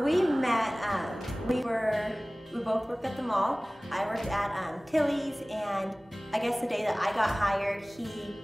We met, um, we were, we both worked at the mall. I worked at um, Tilly's and I guess the day that I got hired, he,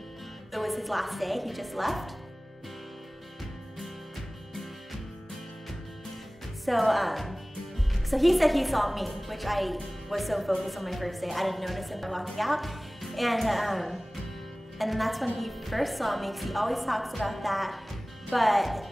it was his last day, he just left. So, um, so he said he saw me, which I was so focused on my first day, I didn't notice him by walking out. And, um, and then that's when he first saw me, because he always talks about that. But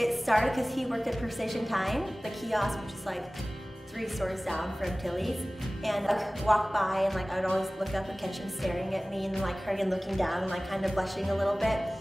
it started because he worked at Precision Time, the kiosk, which is like three stores down from Tilly's. And I'd walk by and like I would always look up and catch him staring at me and like her again looking down and like kind of blushing a little bit.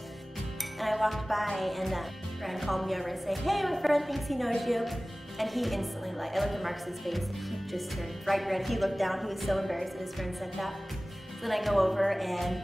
And I walked by and uh, friend called me over and say, hey, my friend thinks he knows you. And he instantly like, I looked at Marcus's face he just turned bright red. He looked down, he was so embarrassed that his friend said that. So then I go over and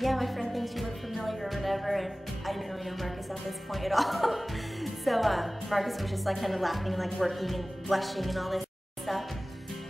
yeah, my friend thinks you look familiar or whatever, and I didn't really know Marcus at this point at all. so uh, Marcus was just like kind of laughing and like working and blushing and all this stuff.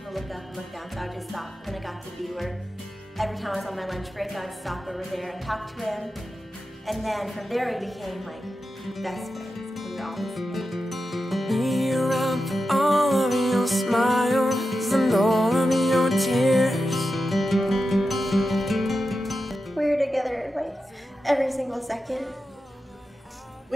I look up and look down, so I would just stop. And I got to be where every time I was on my lunch break, I would stop over there and talk to him. And then from there, we became like best friends. We were always around all of your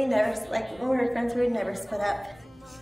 We never, like when we were friends, we would never split up.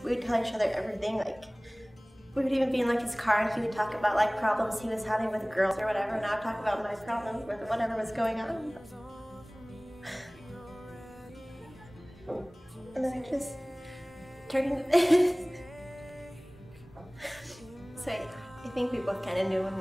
We would tell each other everything. Like we would even be in like his car and he would talk about like problems he was having with girls or whatever, and I'd talk about my problems with whatever was going on. And then I just turned into this. so yeah, I think we both kind of knew when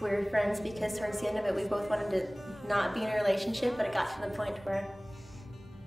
we were friends because towards the end of it, we both wanted to not be in a relationship, but it got to the point where,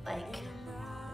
like,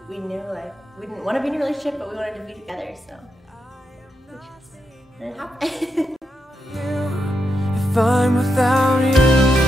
we knew like we didn't want to be in a relationship, but we wanted to be together. So, it just. If I'm without you.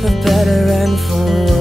For better and for worse.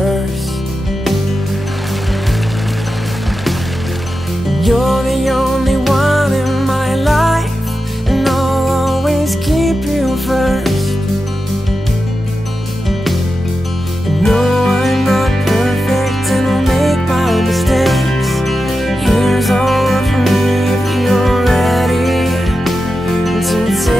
To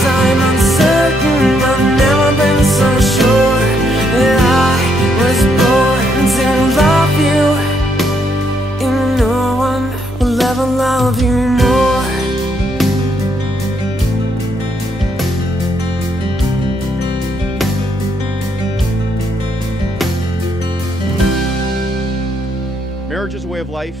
Marriage is a way of life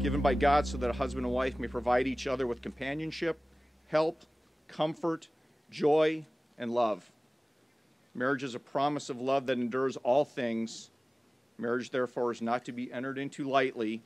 given by God so that a husband and wife may provide each other with companionship, help, comfort, joy, and love. Marriage is a promise of love that endures all things Marriage, therefore, is not to be entered into lightly,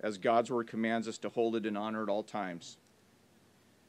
as God's word commands us to hold it in honor at all times.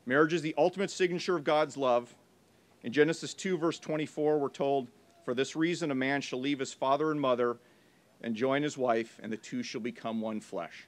Marriage is the ultimate signature of God's love. In Genesis 2, verse 24, we're told, For this reason, a man shall leave his father and mother and join his wife, and the two shall become one flesh.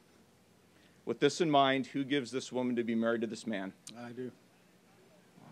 With this in mind, who gives this woman to be married to this man? I do.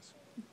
Something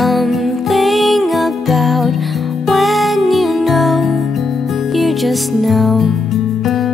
um,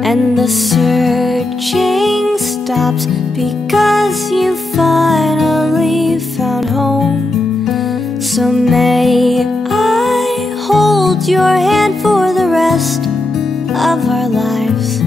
and the searching stops because you finally found home. So may I hold your hand for the rest of our lives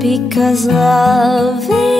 because loving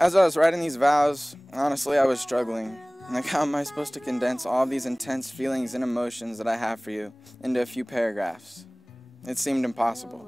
As I was writing these vows, honestly, I was struggling. Like, how am I supposed to condense all these intense feelings and emotions that I have for you into a few paragraphs? It seemed impossible.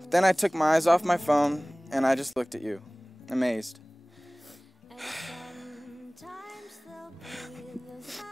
But then I took my eyes off my phone and I just looked at you, amazed.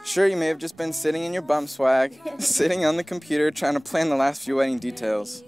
Sure, you may have just been sitting in your bum swag, sitting on the computer trying to plan the last few wedding details.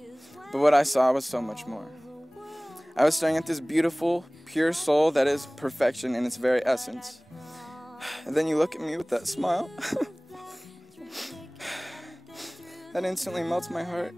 But what I saw was so much more. I was staring at this beautiful, pure soul that is perfection in its very essence. And then you look at me with that smile. that instantly melts my heart.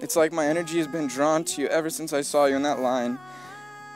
It's like my energy has been drawn to you ever since I saw you in that line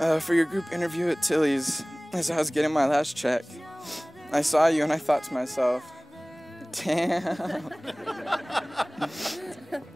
uh, for your group interview at Tilly's as I was getting my last check. I saw you and I thought to myself, damn.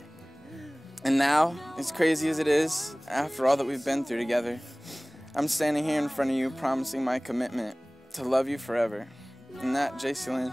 And now, as crazy as it is, after all that we've been through together, I'm standing here in front of you promising my commitment to love you forever. And that, JC Lynn,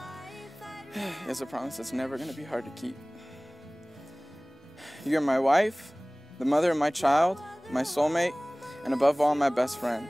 is a promise that's never going to be hard to keep. You're my wife, the mother of my child, my soulmate, and above all, my best friend.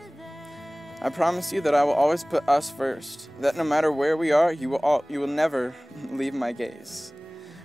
I promise you that I will always put us first, that no matter where we are, you will, all, you will never leave my gaze,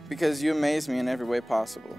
because you amaze me in every way possible.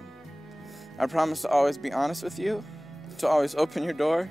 I promise to always be honest with you, to always open your door,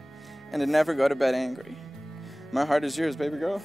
and to never go to bed angry. My heart is yours, baby girl.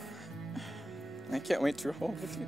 I can't wait to roll with you.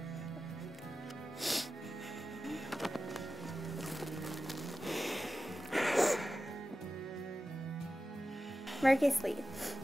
Marcus Lee.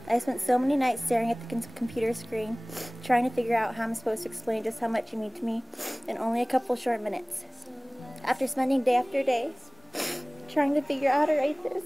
I spent so many nights staring at the computer screen, trying to figure out how I'm supposed to explain just how much you mean to me in only a couple short minutes. After spending day after day trying to figure out how to write this,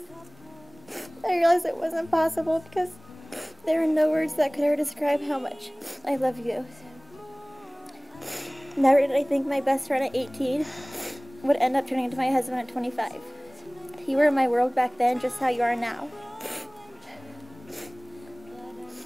I realized it wasn't possible because there are no words that could ever describe how much I love you. Never did I think my best friend at 18 would end up turning into my husband at 25. You were in my world back then, just how you are now.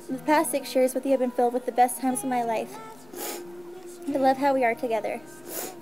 The past six years with you have been filled with the best times of my life. I love how we are together.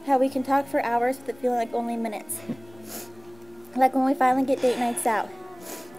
How we can talk for hours it feeling like only minutes. Like when we finally get date nights out.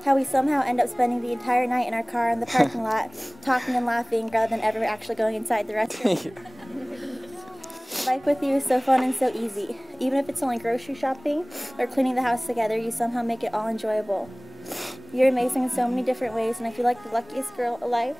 How we somehow end up spending the entire night in our car in the parking lot, talking and laughing rather than ever actually going inside the restaurant. Life with you is so fun and so easy. Even if it's only grocery shopping or cleaning the house together, you somehow make it all enjoyable. You're amazing in so many different ways, and I feel like the luckiest girl alive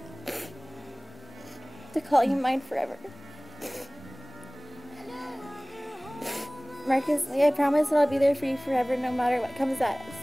to call you mine forever. Marcus, I promise that I'll be there for you forever no matter what comes at us.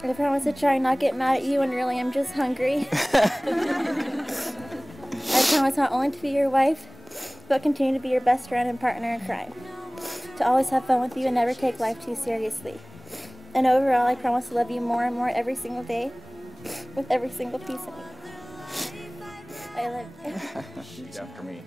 I promise to try and not get mad at you when really I'm just hungry. I promise not only to be your wife, but continue to be your best friend and partner in crime. To always have fun with you and never take life too seriously. And overall, I promise to love you more and more every single day, with every single piece of me. I love you. Repeat after me.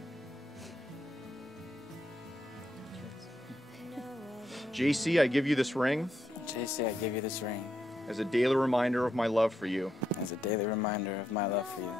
JC, I give you this ring JC, I give you this ring as a daily reminder of my love for you. as a daily reminder of my love for you.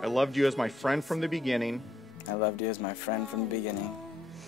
I loved you as my friend from the beginning, I loved you as my friend from the beginning,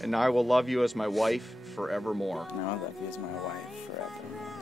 and now I will love you as my wife forevermore. and I will love you as my wife forevermore.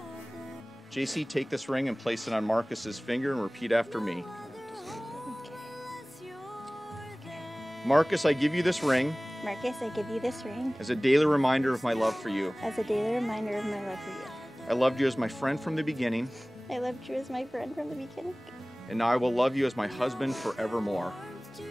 JC, take this ring and place it on Marcus's finger and repeat after me. Marcus, I give you this ring Marcus, I give you this ring as a daily reminder of my love for you. as a daily reminder of my love for you. I loved you as my friend from the beginning, I loved you as my friend from the beginning, and now I will love you as my husband forevermore.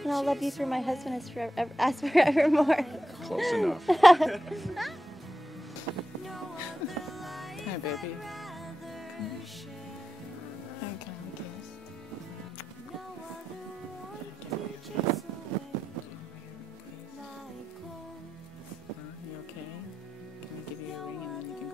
and I'll love you for my husband as, forever, as forevermore. Close enough. Hi, baby.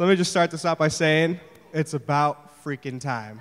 So let me just start this out by saying it's about freaking time.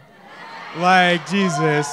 Like, Jesus.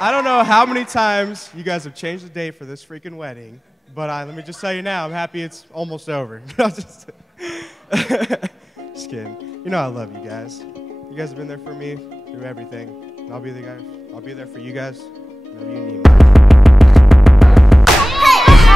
I don't know how many times you guys have changed the date for this freaking wedding, but I, let me just tell you now, I'm happy it's almost over. just, just kidding. You know I love you guys. You guys have been there for me through everything. And I'll be the guy. I'll be there for you guys whenever you need me.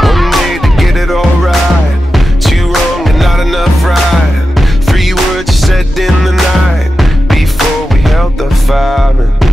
One day to get it all right. Two wrong and not enough right. Words you said in the night before we held the fire.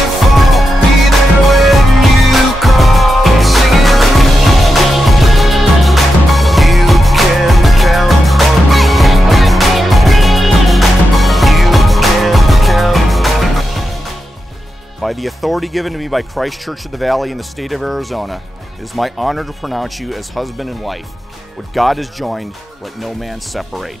By the authority given to me by Christ Church of the Valley in the state of Arizona, it is my honor to pronounce you as husband and wife. What God has joined, let no man separate.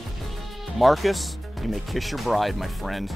Marcus, you may kiss your bride, my friend.